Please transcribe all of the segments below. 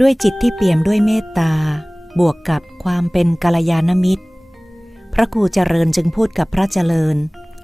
ด้วยจิตที่เปี่ยมด้วยเมตตา บวกกับความเป็นกัลยาณมิตร พระครูเจริญจึงพูดกับพระเจริญ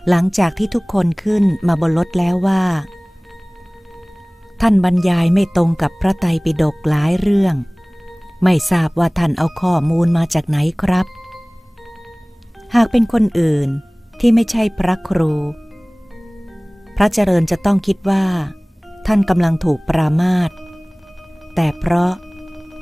หลังจากที่ทุกคนขึ้นมาบนรถแล้วว่า ท่านบรรยายไม่ตรงกับพระไตรปิฎกหลายเรื่อง ไม่ทราบว่าท่านเอาข้อมูลมาจากไหนครับ หากเป็นคนอื่นที่ไม่ใช่พระครู พระเจริญจะต้องคิดว่า ท่านกำลังถูกปรามาสแต่เพราะ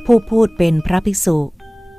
ผู้พูดเป็นพระภิกษุ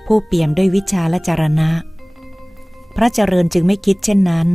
ผู้เปี่ยมด้วยวิชาและจารณะ พระเจริญจึงไม่คิดเช่นนั้น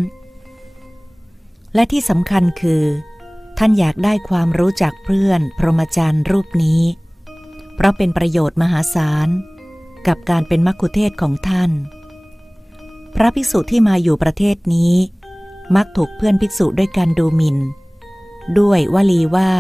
และที่สำคัญคือ ท่านอยากได้ความรู้จากเพื่อนพรหมจรรย์รูปนี้ เพราะเป็นประโยชน์มหาศาล กับการเป็นมัคคุเทศของท่าน พระภิกษุที่มาอยู่ประเทศนี้ มักถูกเพื่อนภิกษุด้วยการดูหมิน่น ด้วยวลีว่า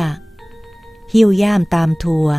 หิ้วย่ามตามทัวร์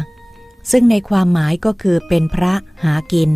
ซึ่งในความหมายก็คือเป็นพระหากิน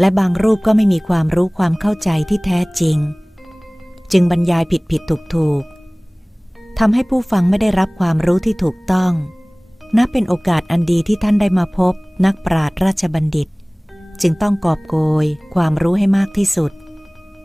และบางรูปก็ไม่มีความรู้ความเข้าใจที่แท้จริง จึงบรรยายผิดผิดถูกถูกทำให้ผู้ฟังไม่ได้รับความรู้ที่ถูกต้อง นับเป็นโอกาสอันดีที่ท่านได้มาพบนักปราชญ์ราชบัณฑิต จึงต้องกอบโกยความรู้ให้มากที่สุด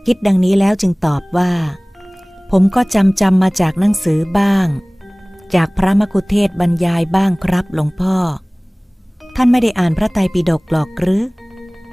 คิดดังนี้แล้วจึงตอบว่า ผมก็จำจำมาจากหนังสือบ้าง จากพระมกุเทศบรรยายบ้างครับหลวงพ่อ ท่านไม่ได้อ่านพระไตรปิฎกหรอกหรือ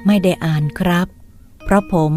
ไม่ได้อ่านครับ เพราะผม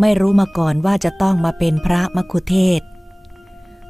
ไม่รู้มาก่อนว่าจะต้องมาเป็นพระมกุเทศ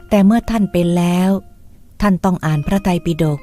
แต่เมื่อท่านเป็นแล้ว ท่านต้องอ่านพระไตรปิฎก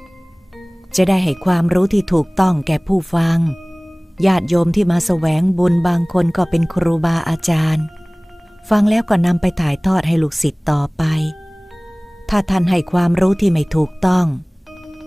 จะได้ให้ความรู้ที่ถูกต้องแก่ผู้ฟัง ญาติโยมที่มาแสวงบุญบางคนก็เป็นครูบาอาจารย์ ฟังแล้วก็นำไปถ่ายทอดให้ลูกศิษย์ต่อไป ถ้าท่านให้ความรู้ที่ไม่ถูกต้อง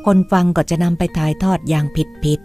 คนฟังก็จะนำไปถ่ายทอดอย่างผิดผิด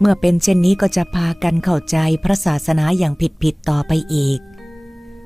เมื่อเป็นเช่นนี้ก็จะพากันเข้าใจพระศาสนาอย่างผิดผิดต่อไปอีก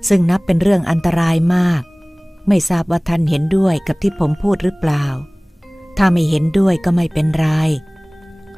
ซึ่งนับเป็นเรื่องอันตรายมาก ไม่ทราบว่าท่านเห็นด้วยกับที่ผมพูดหรือเปล่า ถ้าไม่เห็นด้วยก็ไม่เป็นไร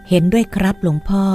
เห็นด้วยครับหลวงพ่อ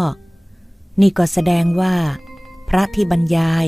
นี่ก็แสดงว่า พระที่บรรยาย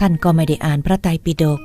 ท่านก็ไม่ได้อ่านพระไตรปิฎก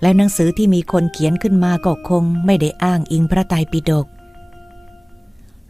แล้วหนังสือที่มีคนเขียนขึ้นมาก็คงไม่ได้อ้างอิงพระไตรปิฎก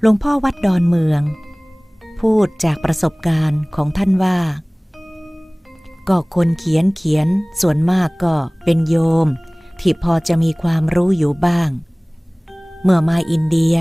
หลวงพ่อวัดดอนเมือง พูดจากประสบการณ์ของท่านว่า ก็คนเขียนเขียนส่วนมากก็เป็นโยม ที่พอจะมีความรู้อยู่บ้าง เมื่อมาอินเดีย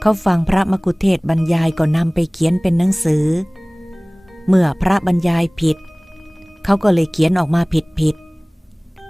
เขาฟังพระมกุเทศบรรยายก็นำไปเขียนเป็นหนังสือ เมื่อพระบรรยายผิด เขาก็เลยเขียนออกมาผิดผิด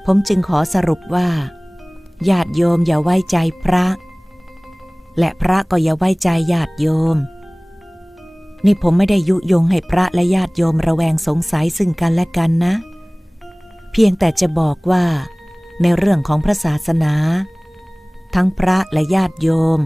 ผมจึงขอสรุปว่าญาติโยมอย่าไว้ใจพระ และพระก็อย่าไว้ใจญาติโยม นี่ผมไม่ได้ยุยงให้พระและญาติโยมระแวงสงสัยซึ่งกันและกันนะ เพียงแต่จะบอกว่า ในเรื่องของพระศาสนา ทั้งพระและญาติโยม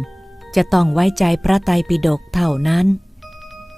จะต้องไว้ใจพระไตรปิฎกเท่านั้น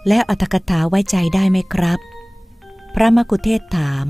แล้วอัตถกถาไว้ใจได้ไหมครับ พระมกุเทศถาม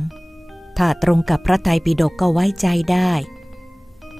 ถ้าตรงกับพระไตรปิฎกก็ไว้ใจได้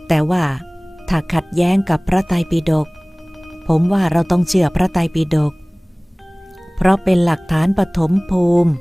แต่ว่าถ้าขัดแย้งกับพระไตรปิฎก ผมว่าเราต้องเชื่อพระไตรปิฎกเพราะเป็นหลักฐานปฐมภูมิ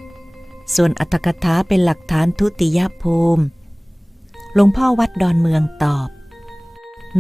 ส่วนอัตถกถาเป็นหลักฐานทุติยภูมิหลวงพ่อวัดดอนเมืองตอบ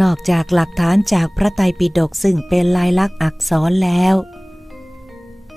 นอกจากหลักฐานจากพระไตรปิฎกซึ่งเป็นลายลักษณ์อักษรแล้ว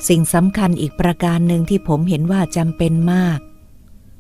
สิ่งสำคัญอีกประการหนึ่งที่ผมเห็นว่าจำเป็นมาก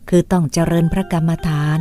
คือต้องเจริญพระกรรมฐาน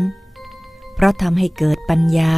เพราะทำให้เกิดปัญญา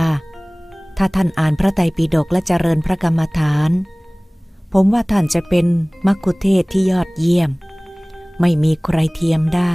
ถ้าท่านอ่านพระไตรปิฎกและเจริญพระกรรมฐาน ผมว่าท่านจะเป็นมักคุเทศที่ยอดเยี่ยม ไม่มีใครเทียมได้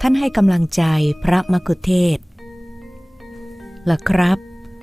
ท่านให้กำลังใจพระมักคุเทศล่ะครับ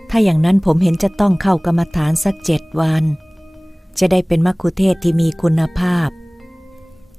ถ้าอย่างนั้นผมเห็นจะต้องเข้ากรรมฐานสักเจ็ดวัน จะได้เป็นมักคุเทศที่มีคุณภาพ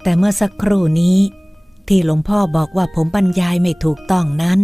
แต่เมื่อสักครู่นี้ ที่หลวงพ่อบอกว่าผมบรรยายไม่ถูกต้องนั้น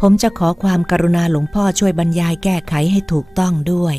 ผมจะขอความกรุณาหลวงพ่อช่วยบรรยายแก้ไขให้ถูกต้องด้วย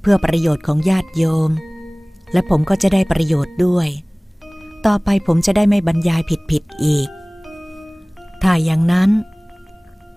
เพื่อประโยชน์ของญาติโยม และผมก็จะได้ประโยชน์ด้วย ต่อไปผมจะได้ไม่บรรยายผิดๆอีก ถ้าอย่างนั้น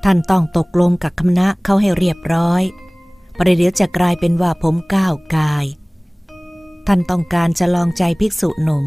ท่านต้องตกลงกับคณะเขาให้เรียบร้อย ประเดี๋ยวจะกลายเป็นว่าผมก้าวกาย ท่านต้องการจะลองใจภิกษุหนุ่ม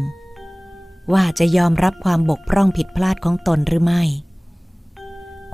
ว่าจะยอมรับความบกพร่องผิดพลาดของตนหรือไม่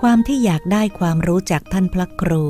ความที่อยากได้ความรู้จากท่านพระครู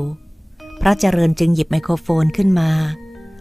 พระเจริญจึงหยิบไมโครโฟนขึ้นมา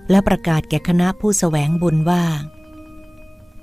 และประกาศแก่คณะผู้แสวงบุญว่า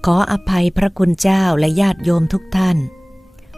ขออภัยพระคุณเจ้าและญาติโยมทุกท่าน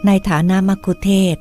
ในฐานะมักคุเทศ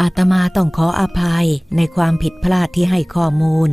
อาตมาต้องขออภัยในความผิดพลาดที่ให้ข้อมูล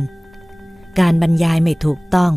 การบรรยายไม่ถูกต้อง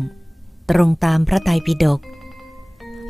ตรงตามพระไตรปิฎก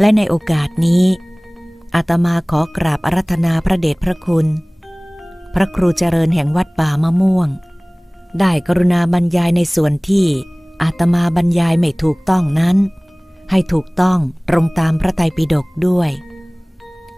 และในโอกาสนี้ อาตมาขอกราบอารัธนาพระเดชพระคุณ พระครูเจริญแห่งวัดป่ามะม่วง ได้กรุณาบรรยายในส่วนที่อาตมาบรรยายไม่ถูกต้องนั้น ให้ถูกต้องตรงตามพระไตรปิฎกด้วย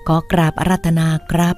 ขอกราบอารัธนาครับ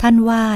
ท่านไหว้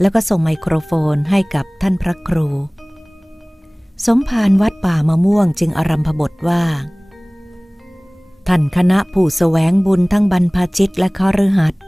แล้วก็ส่งไมโครโฟนให้กับท่านพระครู สมภารวัดป่ามะม่วงจึงอารัมพบทว่า ท่านคณะผู้แสวงบุญทั้งบรรพชิตและคฤหัสถ์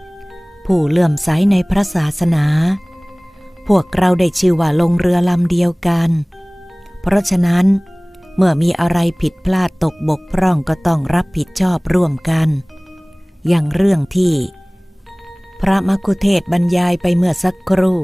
ผู้เลื่อมใสในพระศาสนา พวกเราได้ชื่อว่าลงเรือลำเดียวกัน เพราะฉะนั้น เมื่อมีอะไรผิดพลาดตกบกพร่องก็ต้องรับผิดชอบร่วมกัน อย่างเรื่องที่ พระมคุเทศบรรยายไปเมื่อสักครู่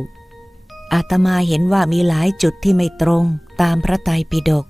อาตมาเห็นว่ามีหลายจุดที่ไม่ตรงตามพระไตรปิฎก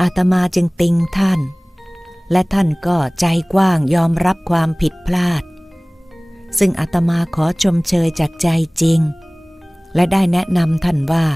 อาตมาจึงติงท่าน และท่านก็ใจกว้างยอมรับความผิดพลาด ซึ่งอาตมาขอชมเชยจากใจจริง และได้แนะนำท่านว่า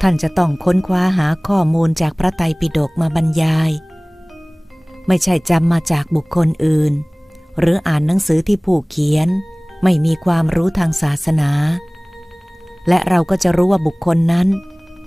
ท่านจะต้องค้นคว้าหาข้อมูลจากพระไตรปิฎกมาบรรยาย ไม่ใช่จำมาจากบุคคลอื่น หรืออ่านหนังสือที่ผู้เขียน ไม่มีความรู้ทางศาสนา และเราก็จะรู้ว่าบุคคลนั้น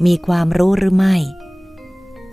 มีความรู้หรือไม่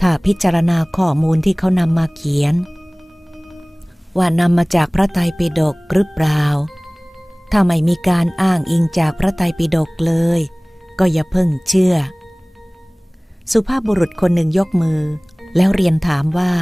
ถ้าพิจารณาข้อมูลที่เขานำมาเขียน ว่านำมาจากพระไตรปิฎกหรือเปล่า ถ้าไม่มีการอ้างอิงจากพระไตรปิฎกเลย ก็อย่าเพิ่งเชื่อ สุภาพบุรุษคนหนึ่งยกมือ แล้วเรียนถามว่า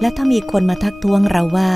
และถ้ามีคนมาทักท้วงเราว่า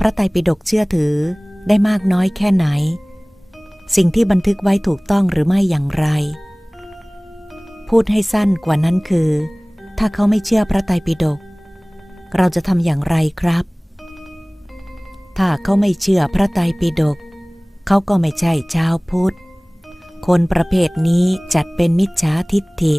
พระไตรปิฎกเชื่อถือได้มากน้อยแค่ไหน สิ่งที่บันทึกไว้ถูกต้องหรือไม่อย่างไร พูดให้สั้นกว่านั้นคือ ถ้าเขาไม่เชื่อพระไตรปิฎกเราจะทำอย่างไรครับ ถ้าเขาไม่เชื่อพระไตรปิฎกเขาก็ไม่ใช่ชาวพุทธ คนประเภทนี้จัดเป็นมิจฉาทิฏฐิ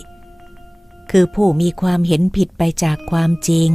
คือผู้มีความเห็นผิดไปจากความจริง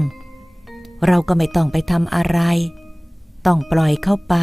เราก็ไม่ต้องไปทำอะไร ต้องปล่อยเข้าไป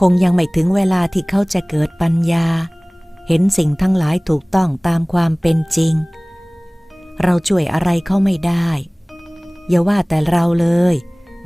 คงยังไม่ถึงเวลาที่เขาจะเกิดปัญญา เห็นสิ่งทั้งหลายถูกต้องตามความเป็นจริง เราช่วยอะไรเขาไม่ได้ อย่าว่าแต่เราเลย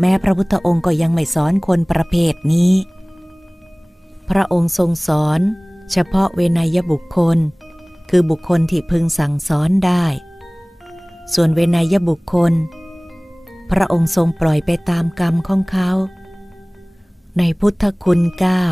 แม้พระพุทธองค์ก็ยังไม่สอนคนประเภทนี้ พระองค์ทรงสอน เฉพาะเวนยบุคคล คือบุคคลที่พึงสั่งสอนได้ ส่วนเวนยบุคคลพระองค์ทรงปล่อยไปตามกรรมของเขา ในพุทธคุณเก้า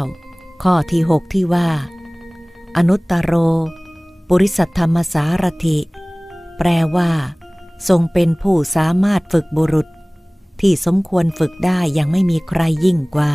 ข้อที่หกที่ว่า อนุตตโร ปุริสัทธรรมสารถิ แปลว่า ทรงเป็นผู้สามารถฝึกบุรุษ ที่สมควรฝึกได้ยังไม่มีใครยิ่งกว่า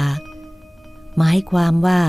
หมายความว่า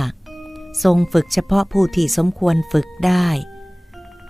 ทรงฝึกเฉพาะผู้ที่สมควรฝึกได้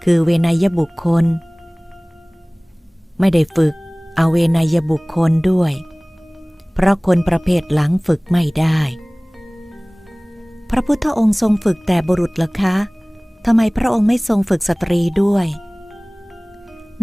คือเวนยบุคคล ไม่ได้ฝึกเอาเวนยบุคคลด้วย เพราะคนประเภทหลังฝึกไม่ได้ พระพุทธองค์ทรงฝึกแต่บุรุษหรอคะทำไมพระองค์ไม่ทรงฝึกสตรีด้วย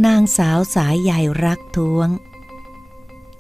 นางสาวสายใหญ่รักท้วง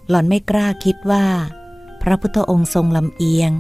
หล่อนไม่กล้าคิดว่า พระพุทธองค์ทรงลำเอียง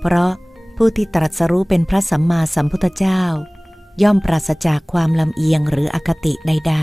เพราะผู้ที่ตรัสรู้เป็นพระสัมมาสัมพุทธเจ้า ย่อมปราศจากความลำเอียงหรืออคติใด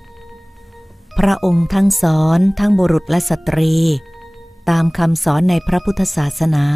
ๆ พระองค์ทั้งสอนทั้งบุรุษและสตรี ตามคำสอนในพระพุทธศาสนา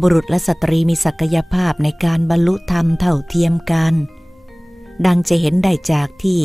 บุรุษและสตรีมีศักยภาพในการบรรลุธรรมเท่าเทียมกัน ดังจะเห็นได้จากที่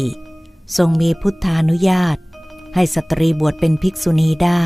ทรงมีพุทธานุญาต ให้สตรีบวชเป็นภิกษุณีได้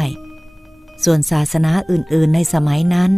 ส่วนศาสนาอื่นๆในสมัยนั้น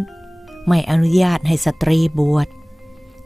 ไม่อนุญาตให้สตรีบวช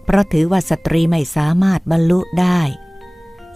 เพราะถือว่าสตรีไม่สามารถบรรลุได้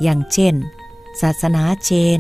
อย่างเช่น ศาสนาเชน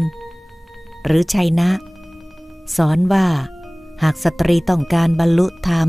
หรือชัยนะ สอนว่า หากสตรีต้องการบรรลุธรรม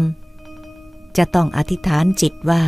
จะต้องอธิษฐานจิตว่า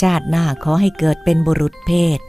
ชาติหน้าขอให้เกิดเป็นบุรุษเพศ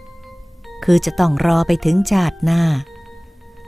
คือจะต้องรอไปถึงชาติหน้า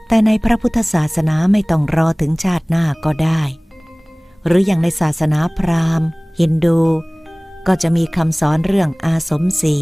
แต่ในพระพุทธศาสนาไม่ต้องรอถึงชาติหน้าก็ได้ หรืออย่างในศาสนาพราหมณ์ ฮินดู ก็จะมีคำสอนเรื่องอาสมสี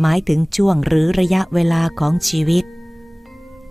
หมายถึงช่วงหรือระยะเวลาของชีวิต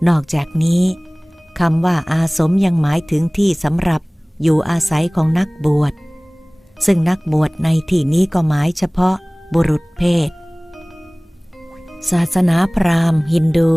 นอกจากนี้ คำว่าอาสมยังหมายถึงที่สำหรับอยู่อาศัยของนักบวช ซึ่งนักบวชในที่นี้ก็หมายเฉพาะบุรุษเพศ ศาสนาพราหมณ์ฮินดู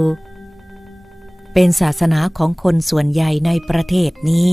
เป็นศาสนาของคนส่วนใหญ่ในประเทศนี้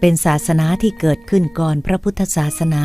เป็นศาสนาที่เกิดขึ้นก่อนพระพุทธศาสนา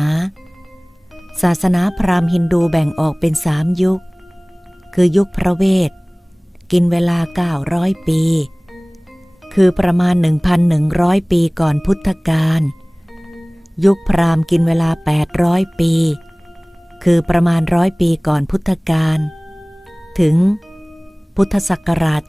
ศาสนาพราหมณ์ฮินดูแบ่งออกเป็นสามยุค คือยุคพระเวท กินเวลา 900 ปี คือประมาณ 1,100 ปีก่อนพุทธกาล ยุคพราหมณ์กินเวลา 800 ปี คือประมาณร้อยปีก่อนพุทธกาล ถึงพุทธศักราช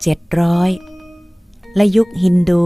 700 และยุคฮินดู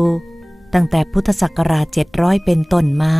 ตั้งแต่พุทธศักราช 700 เป็นต้นมา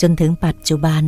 จนถึงปัจจุบัน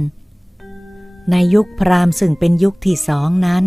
ในยุคพราหมณ์ซึ่งเป็นยุคที่สองนั้น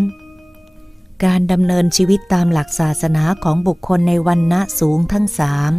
การดำเนินชีวิตตามหลักศาสนาของบุคคลในวันณะสูงทั้งสาม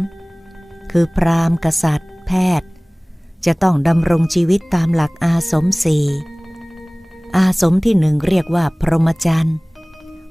คือพราหมณ์กษัตริย์ แพทย์ จะต้องดำรงชีวิตตามหลักอาสมสี่อาสมที่หนึ่งเรียกว่าพรหมจรรย์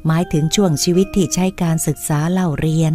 หมายถึงช่วงชีวิตที่ใช้การศึกษาเล่าเรียน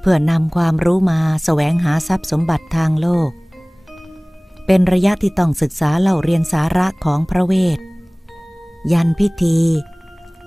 เพื่อนำความรู้มาสแสวงหาทรัพย์สมบัติทางโลก เป็นระยะที่ต้องศึกษาเล่าเรียนสาระของพระเวท ยันพิธี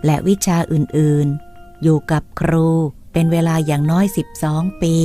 และวิชาอื่นๆ อยู่กับครูเป็นเวลาอย่างน้อย 12 ปี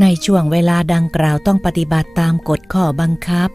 ในช่วงเวลาดังกล่าวต้องปฏิบัติตามกฎข้อบังคับ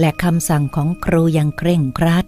และคำสั่งของครูอย่างเคร่งครัด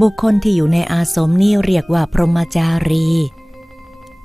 บุคคลที่อยู่ในอาสมนี้เรียกว่าพรหมจารี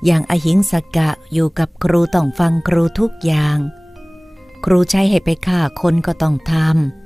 อย่างอหิงสกะอยู่กับครูต้องฟังครูทุกอย่าง ครูใช้ให้ไปฆ่าคนก็ต้องทำ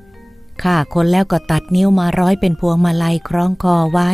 ฆ่าคนแล้วก็ตัดนิ้วมาร้อยเป็นพวงมาลัยคล้องคอไว้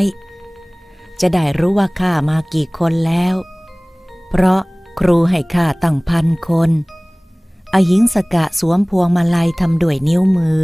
จะได้รู้ว่าฆ่ามากี่คนแล้ว เพราะครูให้ฆ่าตั้งพันคนอหิงสกะสวมพวงมาลัยทำด้วยนิ้วมือ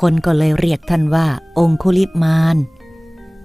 คนก็เลยเรียกท่านว่าองคุลิมาน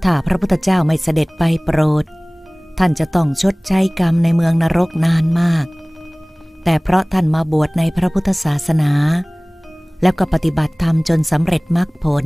ถ้าพระพุทธเจ้าไม่เสด็จไปโปรด ท่านจะต้องชดใช้กรรมในเมืองนรกนานมาก แต่เพราะท่านมาบวชในพระพุทธศาสนา แล้วก็ปฏิบัติธรรมจนสำเร็จมรรคผล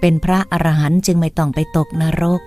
เป็นพระอรหันต์จึงไม่ต้องไปตกนรก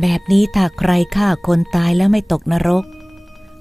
แบบนี้ถ้าใครฆ่าคนตายแล้วไม่ตกนรก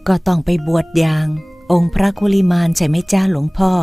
ก็ต้องไปบวชอย่าง องค์พระคุลิมานใช่ไหมจ้าหลวงพ่อ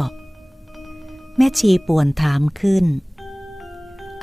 แม่ชีป่วนถามขึ้น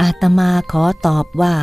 อาตมาขอตอบว่า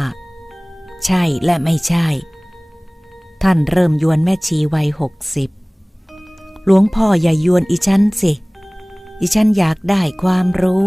ใช่และไม่ใช่ ท่านเริ่มยวนแม่ชีวัยหกสิบหลวงพ่ออย่ายวนอีฉันสิ อีฉันอยากได้ความรู้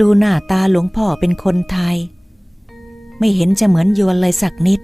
ดูหน้าตาหลวงพ่อเป็นคนไทย ไม่เห็นจะเหมือนยวนเลยสักนิด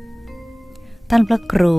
ท่านพระครู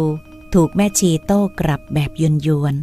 ถูกแม่ชีโต้กลับแบบยวนยวน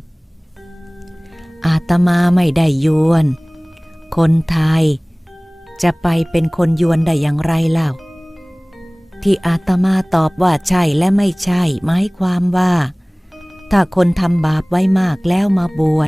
ๆอาตมาไม่ได้ยวน คนไทย จะไปเป็นคนยวนได้อย่างไรเล่า ที่อาตมาตอบว่าใช่และไม่ใช่หมายความว่า ถ้าคนทำบาปไว้มากแล้วมาบวช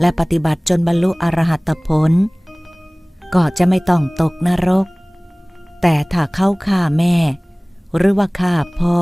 และปฏิบัติจนบรรลุอรหัตผล ก็จะไม่ต้องตกนรก แต่ถ้าเข้าฆ่าแม่ หรือว่าฆ่าพ่อ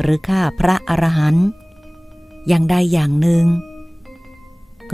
หรือฆ่าพระอรหันต์อย่างใดอย่างหนึ่ง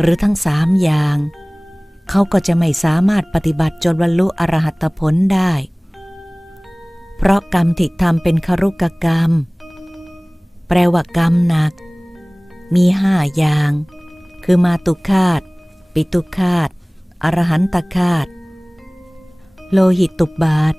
หรือทั้งสามอย่าง เขาก็จะไม่สามารถปฏิบัติจนบรรลุอรหัตผลได้ เพราะกรรมที่ทำเป็นครุกกรรม แปลว่ากรรมหนัก มีห้าอย่าง คือมาตุคาต ปิตุคาต อรหันตคาต โลหิตตุบบาท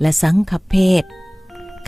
และสังขเพศ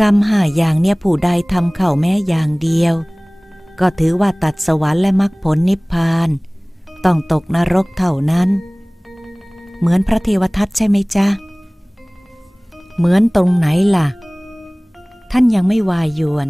กรรมห้าอย่างเนี่ยผู้ใดทำเข่าแม้อย่างเดียว ก็ถือว่าตัดสวรรค์และมรรคผลนิพพาน ต้องตกนรกเท่านั้น เหมือนพระเทวทัตใช่ไหมจ๊ะ เหมือนตรงไหนล่ะ ท่านยังไม่วายยวน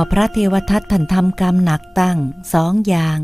ก็พระเทวทัตท่านทำกรรมหนักตั้งสองอย่าง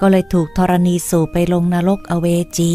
ก็เลยถูกธรณีสูบไปลงนรกอเวจี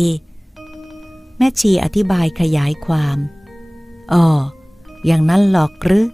แม่ชีอธิบายขยายความอ๋ออย่างนั้นหรอกหรือ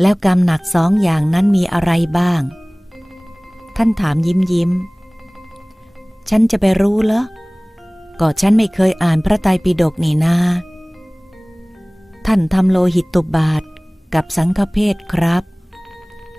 แล้วกรรมหนักสองอย่างนั้นมีอะไรบ้าง ท่านถามยิ้มยิ้ม ฉันจะไปรู้เหรอ ก็ฉันไม่เคยอ่านพระไตรปิฎกนี่นาท่านทำโลหิตตุบาท กับสังฆเพศครับ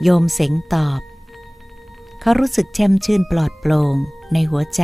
โยมเสงตอบ เขารู้สึกแช่มชื่นปลอดโปร่งในหัวใจ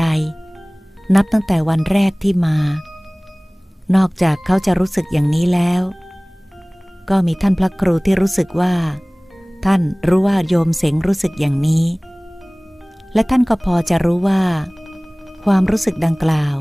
นับตั้งแต่วันแรกที่มา นอกจากเขาจะรู้สึกอย่างนี้แล้ว ก็มีท่านพระครูที่รู้สึกว่า ท่านรู้ว่าโยมเสงรู้สึกอย่างนี้ และท่านก็พอจะรู้ว่า ความรู้สึกดังกล่าว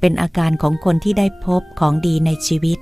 เป็นอาการของคนที่ได้พบของดีในชีวิต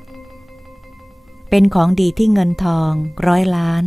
เป็นของดีที่เงินทอง ร้อยล้าน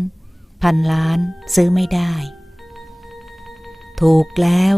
พันล้าน ซื้อไม่ได้ ถูกแล้ว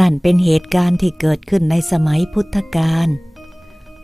นั่นเป็นเหตุการณ์ที่เกิดขึ้นในสมัยพุทธกาล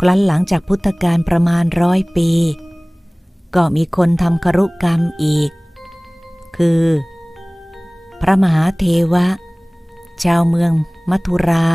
ครั้นหลังจากพุทธกาลประมาณร้อยปี ก็มีคนทำครุกรรมอีก คือ พระมหาเทวะ ชาวเมืองมัทุรา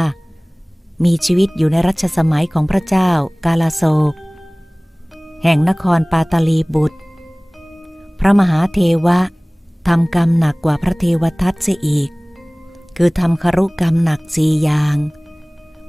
มีชีวิตอยู่ในรัชสมัยของพระเจ้ากาลาโศก แห่งนครปาตาลีบุตร พระมหาเทวะทำกรรมหนักกว่าพระเทวทัตเสียอีก คือทำครุกรรมหนักสี่อย่าง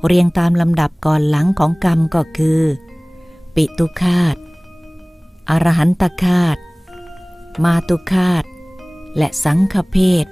เรียงตามลำดับก่อนหลังของกรรมก็คือ ปิตุคาตอรหันตคาตมาตุคาตและสังฆเพศ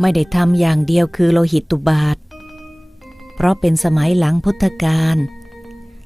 ไม่ได้ทำอย่างเดียวคือโลหิตตุบาท เพราะเป็นสมัยหลังพุทธกาล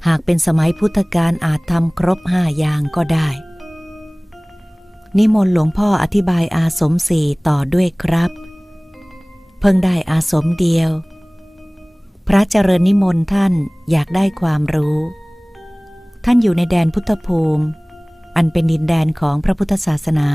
หากเป็นสมัยพุทธกาลอาจทำครบห้าอย่างก็ได้ นิมนต์หลวงพ่ออธิบายอาสมสี่ต่อด้วยครับ เพิ่งได้อาสมเดียว พระเจริญนิมนต์ท่านอยากได้ความรู้ ท่านอยู่ในแดนพุทธภูมิ อันเป็นดินแดนของพระพุทธศาสนา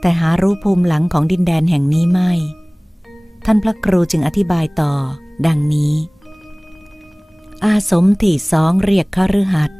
แต่หารู้ภูมิหลังของดินแดนแห่งนี้ไม่ ท่านพระครูจึงอธิบายต่อ ดังนี้ อาสมที่สองเรียกคฤหัสถ์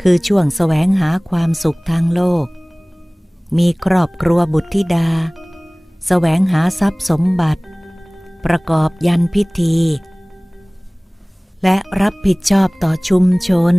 คือช่วงแสวงหาความสุขทางโลก มีครอบครัวบุตรธิดา แสวงหาทรัพย์สมบัติ ประกอบยันพิธี และรับผิดชอบต่อชุมชน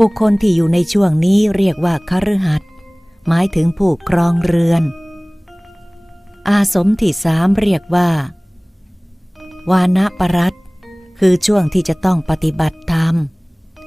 บุคคลที่อยู่ในช่วงนี้เรียกว่าคฤหัสถ์หมายถึงผู้ครองเรือน อาสมที่สามเรียกว่า วานะปรัต คือช่วงที่จะต้องปฏิบัติธรรม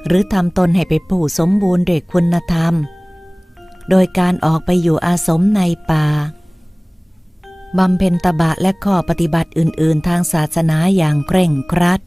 หรือทำตนให้เป็นผู้สมบูรณ์ด้วยคุณธรรม โดยการออกไปอยู่อาสมในป่าบำเพ็ญตบะและข้อปฏิบัติอื่น ๆ ทางศาสนาอย่างเคร่งครัด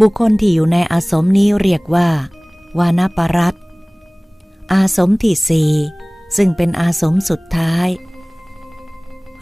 บุคคลที่อยู่ในอาสมนี้เรียกว่า วานปรัตอาสมที่สี่ซึ่งเป็นอาสมสุดท้าย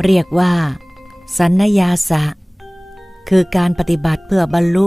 เรียกว่า สันนยาสะ คือการปฏิบัติเพื่อบรรลุ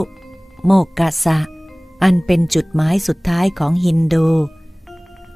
โมกกะสะ อันเป็นจุดหมายสุดท้ายของฮินดู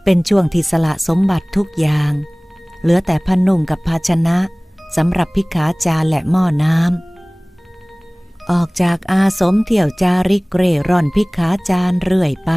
เป็นช่วงที่สละสมบัติทุกอย่าง เหลือแต่ผ้านุ่งกับภาชนะสำหรับพิขาจารและหม้อน้ำ ออกจากอาสมเที่ยวจาริกเร่ร่อนพิขาจารเรื่อยไป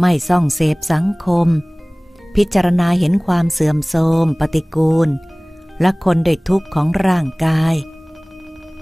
ไม่ส่องเสพสังคม พิจารณาเห็นความเสื่อมโทรมปฏิกูล และคนโดยทุกข์ของร่างกาย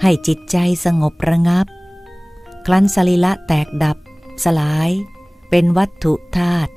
ให้จิตใจสงบระงับ คลันสลิละแตกดับ สลาย เป็นวัตถุธาตุ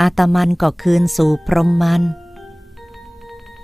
อาตมันก็คืนสู่พรหมมัน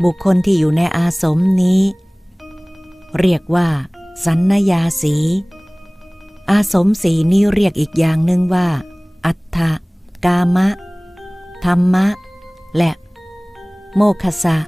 บุคคลที่อยู่ในอาสมนี้ เรียกว่า สันนยาสี อาสมสีนี้เรียกอีกอย่างหนึ่งว่า อัฏฐกามะ ธรรมะ และ โมคสะ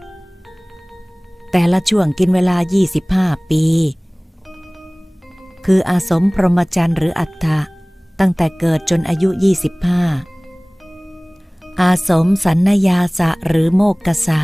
แต่ละช่วงกินเวลา 25 ปี คืออาสมพรหมจรรย์หรืออัฏฐะตั้งแต่เกิดจนอายุ 25 อาสมสันนยาสะหรือโมกกสะ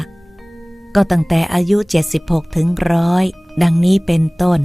ก็ตั้งแต่อายุ 76 ถึงร้อยดังนี้เป็นต้น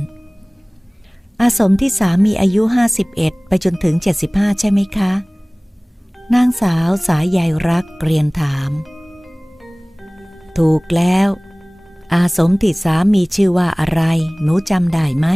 อาสมที่สามีอายุ 51 ไปจนถึง 75 ใช่ไหมคะ นางสาวสายใยรักเรียนถาม ถูกแล้ว อาสมที่สามีชื่อว่าอะไร หนูจำได้ไหม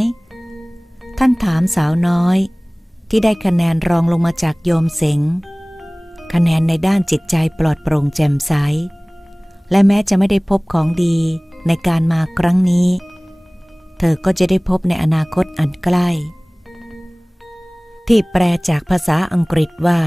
ท่านถามสาวน้อย ที่ได้คะแนนรองลงมาจากโยมเสงคะแนนในด้านจิตใจปลอดโปร่งแจ่มใส และแม้จะไม่ได้พบของดีในการมาครั้งนี้ เธอก็จะได้พบในอนาคตอันใกล้ ที่แปลจากภาษาอังกฤษว่า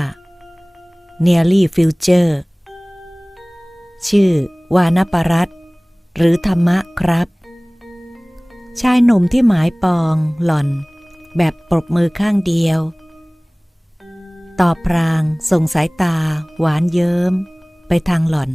nearly future ชื่อวานปรัต หรือธรรมะครับ ชายหนุ่มที่หมายปองหล่อน แบบปรบมือข้างเดียวตอบพรางส่งสายตา หวานเยิ้ม ไปทางหล่อน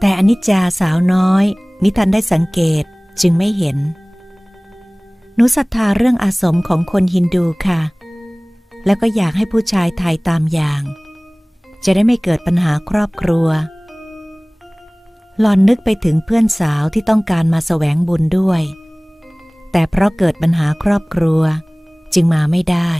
แต่อนิจจาสาวน้อย มิทันได้สังเกตจึงไม่เห็น หนูศรัทธาเรื่องอาสมของคนฮินดูค่ะ แล้วก็อยากให้ผู้ชายไทยตามอย่าง จะได้ไม่เกิดปัญหาครอบครัว หลอนนึกไปถึงเพื่อนสาวที่ต้องการมาแสวงบุญด้วย แต่เพราะเกิดปัญหาครอบครัวจึงมาไม่ได้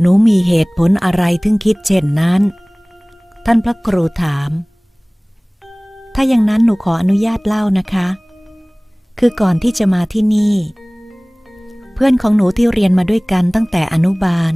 หนูมีเหตุผลอะไรถึงคิดเช่นนั้น ท่านพระครูถาม ถ้าอย่างนั้นหนูขออนุญาตเล่านะคะ คือก่อนที่จะมาที่นี่ เพื่อนของหนูที่เรียนมาด้วยกันตั้งแต่อนุบาล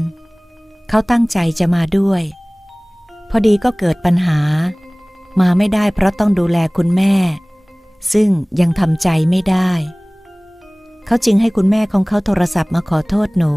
เขาตั้งใจจะมาด้วย พอดีก็เกิดปัญหา มาไม่ได้เพราะต้องดูแลคุณแม่ ซึ่งยังทำใจไม่ได้ เขาจึงให้คุณแม่ของเขาโทรศัพท์มาขอโทษหนู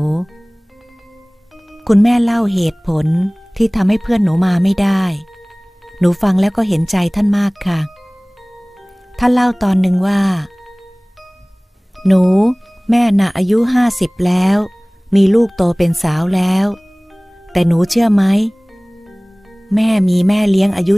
คุณแม่เล่าเหตุผลที่ทำให้เพื่อนหนูมาไม่ได้ หนูฟังแล้วก็เห็นใจท่านมากค่ะ ท่านเล่าตอนหนึ่งว่า หนูแม่น่ะอายุห้าสิบแล้ว มีลูกโตเป็นสาวแล้ว แต่หนูเชื่อไหม แม่มีแม่เลี้ยงอายุ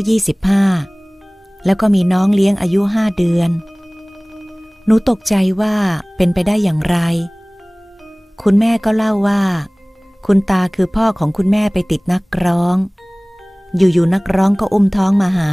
25 แล้วก็มีน้องเลี้ยงอายุห้าเดือน หนูตกใจว่าเป็นไปได้อย่างไร คุณแม่ก็เล่าว่า คุณตาคือพ่อของคุณแม่ไปติดนักร้อง อยู่ๆนักร้องก็อุ้มท้องมาหา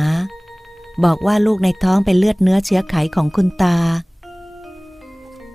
บอกว่าลูกในท้องเป็นเลือดเนื้อเชื้อไขของคุณตา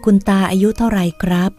คุณตาอายุเท่าไรครับ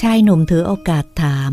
ชายหนุ่มถือโอกาสถาม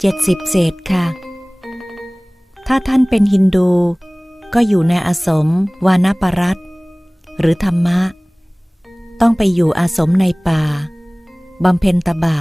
เจ็ดสิบเศษค่ะ ถ้าท่านเป็นฮินดู ก็อยู่ในอาสมวานปรัตน์หรือธรรมะ ต้องไปอยู่อาสมในป่าบำเพ็ญตบะ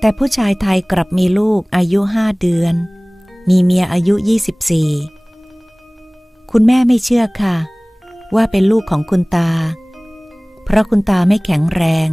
แต่ผู้ชายไทยกลับมีลูกอายุห้าเดือน มีเมียอายุ 24 คุณแม่ไม่เชื่อค่ะ ว่าเป็นลูกของคุณตา เพราะคุณตาไม่แข็งแรง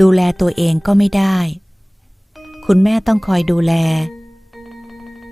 ดูแลตัวเองก็ไม่ได้ คุณแม่ต้องคอยดูแล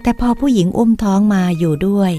แต่พอผู้หญิงอุ้มท้องมาอยู่ด้วย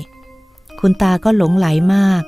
คุณตาก็หลงไหลมาก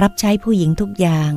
รับใช้ผู้หญิงทุกอย่าง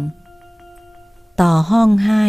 ต่อห้องให้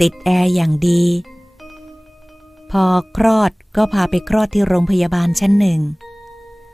ติดแอร์อย่างดี พอคลอดก็พาไปคลอดที่โรงพยาบาลชั้นหนึ่ง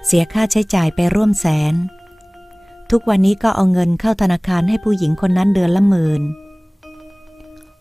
เสียค่าใช้จ่ายไปร่วมแสน ทุกวันนี้ก็เอาเงินเข้าธนาคารให้ผู้หญิงคนนั้นเดือนละหมื่น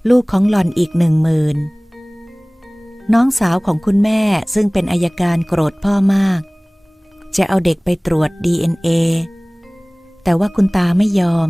ลูกของหล่อนอีกหนึ่งหมื่น น้องสาวของคุณแม่ซึ่งเป็นอายการโกรธพ่อมาก จะเอาเด็กไปตรวจ DNA แต่ว่าคุณตาไม่ยอม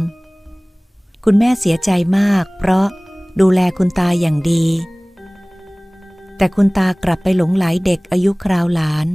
คุณแม่เสียใจมาก เพราะดูแลคุณตาอย่างดี แต่คุณตากลับไปหลงไหลเด็กอายุคราวหลาน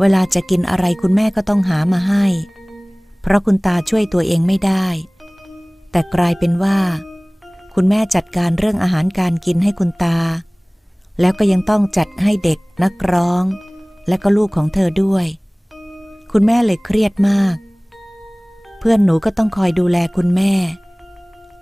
เวลาจะกินอะไรคุณแม่ก็ต้องหามาให้ เพราะคุณตาช่วยตัวเองไม่ได้ แต่กลายเป็นว่า คุณแม่จัดการเรื่องอาหารการกินให้คุณตา แล้วก็ยังต้องจัดให้เด็กนักร้อง และก็ลูกของเธอด้วย คุณแม่เลยเครียดมาก เพื่อนหนูก็ต้องคอยดูแลคุณแม่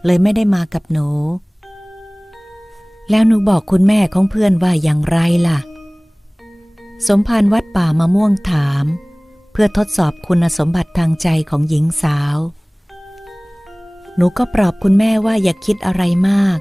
เลยไม่ได้มากับหนู แล้วหนูบอกคุณแม่ของเพื่อนว่าอย่างไรล่ะ สมภารวัดป่ามะม่วงถาม เพื่อทดสอบคุณสมบัติทางใจของหญิงสาว หนูก็ปลอบคุณแม่ว่าอย่าคิดอะไรมาก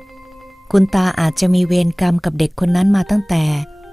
คุณตาอาจจะมีเวรกรรมกับเด็กคนนั้นมาตั้งแต่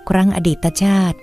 ครั้งอดีตชาติ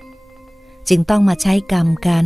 จึงต้องมาใช้กรรมกัน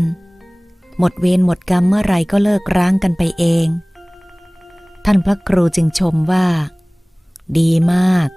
หมดเวรหมดกรรมเมื่อไรก็เลิกร้างกันไปเอง ท่านพระครูจึงชมว่า ดีมาก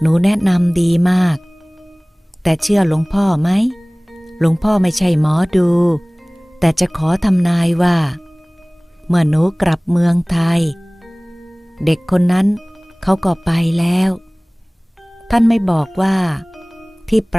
หนูแนะนำดีมาก แต่เชื่อหลวงพ่อไหมหลวงพ่อไม่ใช่หมอดู แต่จะขอทำนายว่า เมื่อหนูกลับเมืองไทย เด็กคนนั้นเขาก็ไปแล้ว ท่านไม่บอกว่า ที่ไป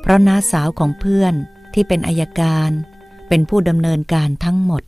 เพราะน้าสาวของเพื่อนที่เป็นอายการ เป็นผู้ดำเนินการทั้งหมด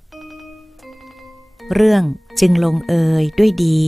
เรื่องจึงลงเอยด้วยดี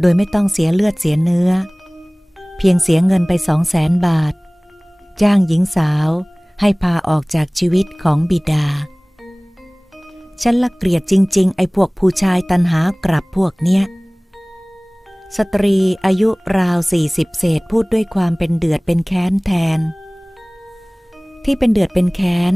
โดยไม่ต้องเสียเลือดเสียเนื้อ เพียงเสียเงินไปสองแสนบาท จ้างหญิงสาวให้พาออกจากชีวิตของบิดา ฉันละเกลียดจริง ๆ ไอ้พวกผู้ชายตันหากลับพวกเนี้ย สตรีอายุราวสี่สิบเศษพูดด้วยความเป็นเดือดเป็นแค้นแทน ที่เป็นเดือดเป็นแค้น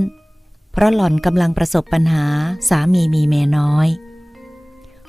เพราะหล่อนกำลังประสบปัญหาสามีมีเมียน้อย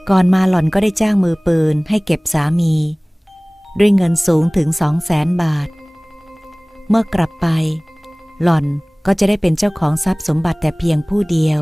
ก่อนมาหล่อนก็ได้จ้างมือปืนให้เก็บสามี ด้วยเงินสูงถึงสองแสนบาท เมื่อกลับไป หล่อนก็จะได้เป็นเจ้าของทรัพย์สมบัติแต่เพียงผู้เดียว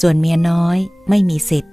ส่วนเมียน้อยไม่มีสิทธิ์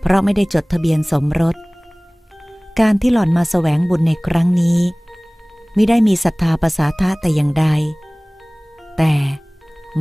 เพราะไม่ได้จดทะเบียนสมรส การที่หล่อนมาแสวงบุญในครั้งนี้ไม่ได้มีศรัทธาประสาทะแต่อย่างใด แต่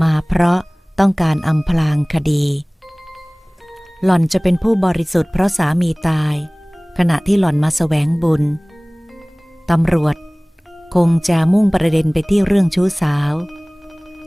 มาเพราะต้องการอำพรางคดี หล่อนจะเป็นผู้บริสุทธิ์เพราะสามีตาย ขณะที่หล่อนมาแสวงบุญตำรวจคงจะมุ่งประเด็นไปที่เรื่องชู้สาว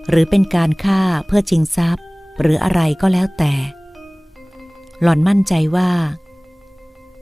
หรือเป็นการฆ่าเพื่อชิงทรัพย์ หรืออะไรก็แล้วแต่ หล่อนมั่นใจว่า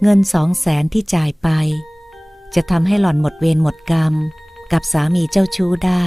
เงินสองแสนที่จ่ายไป จะทำให้หล่อนหมดเวรหมดกรรม กับสามีเจ้าชู้ได้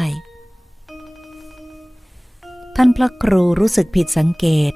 ท่านพระครูรู้สึกผิดสังเกต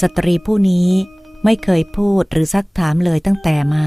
สตรีผู้นี้ไม่เคยพูดหรือซักถามเลยตั้งแต่มา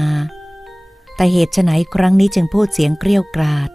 แต่เหตุไฉนครั้งนี้จึงพูดเสียงเกรี้ยวกราด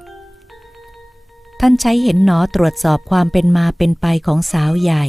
ท่านใช้เห็นหนอตรวจสอบความเป็นมาเป็นไปของสาวใหญ่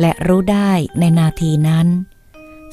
และรู้ได้ในนาทีนั้น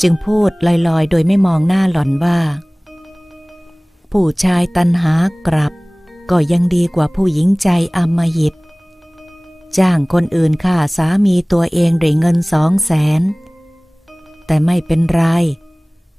จึงพูดลอยๆ โดยไม่มองหน้าหล่อนว่า ผู้ชายตันหากลับ ก็ยังดีกว่าผู้หญิงใจอมหิต จ้างคนอื่นฆ่าสามีตัวเองด้วยเงินสองแสน แต่ไม่เป็นไร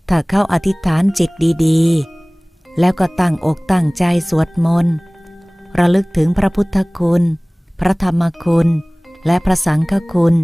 ถ้าเข้าอธิษฐานจิตดีๆ แล้วก็ตั้งอกตั้งใจสวดมนต์ ระลึกถึงพระพุทธคุณ พระธรรมคุณ และพระสังฆคุณ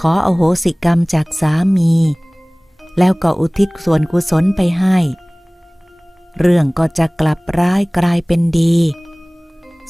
ขออโหสิกรรมจากสามี แล้วก็อุทิศส่วนกุศลไปให้ เรื่องก็จะกลับร้ายกลายเป็นดี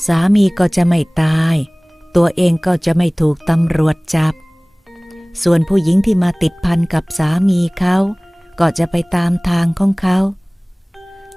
สามีก็จะไม่ตาย ตัวเองก็จะไม่ถูกตำรวจจับ ส่วนผู้หญิงที่มาติดพันกับสามีเขา ก็จะไปตามทางของเขา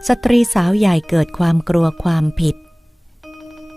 สตรีสาวใหญ่เกิดความกลัวความผิด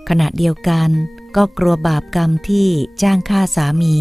ขณะเดียวกันก็กลัวบาปกรรมที่จ้างฆ่าสามี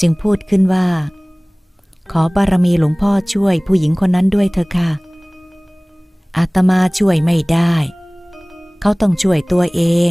จึงพูดขึ้นว่า ขอบารมีหลวงพ่อช่วยผู้หญิงคนนั้นด้วยเถอะค่ะอาตมาช่วยไม่ได้ เขาต้องช่วยตัวเอง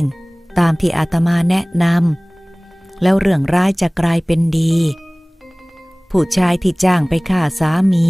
ตามที่อาตมาแนะนำแล้วเรื่องร้ายจะกลายเป็นดี ผู้ชายที่จ้างไปฆ่าสามี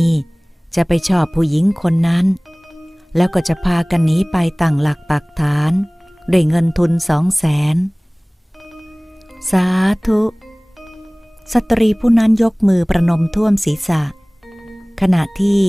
จะไปชอบผู้หญิงคนนั้น แล้วก็จะพากันหนีไปตั้งหลักปักฐาน ด้วยเงินทุนสองแสนสาธุ สตรีผู้นั้นยกมือประนมท่วมศีรษะ ขณะที่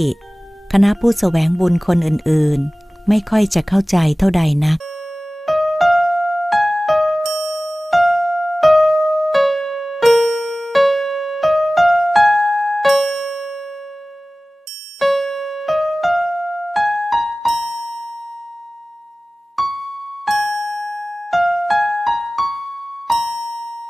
คณะผู้แสวงบุญคนอื่นๆ ไม่ค่อยจะเข้าใจเท่าใดนัก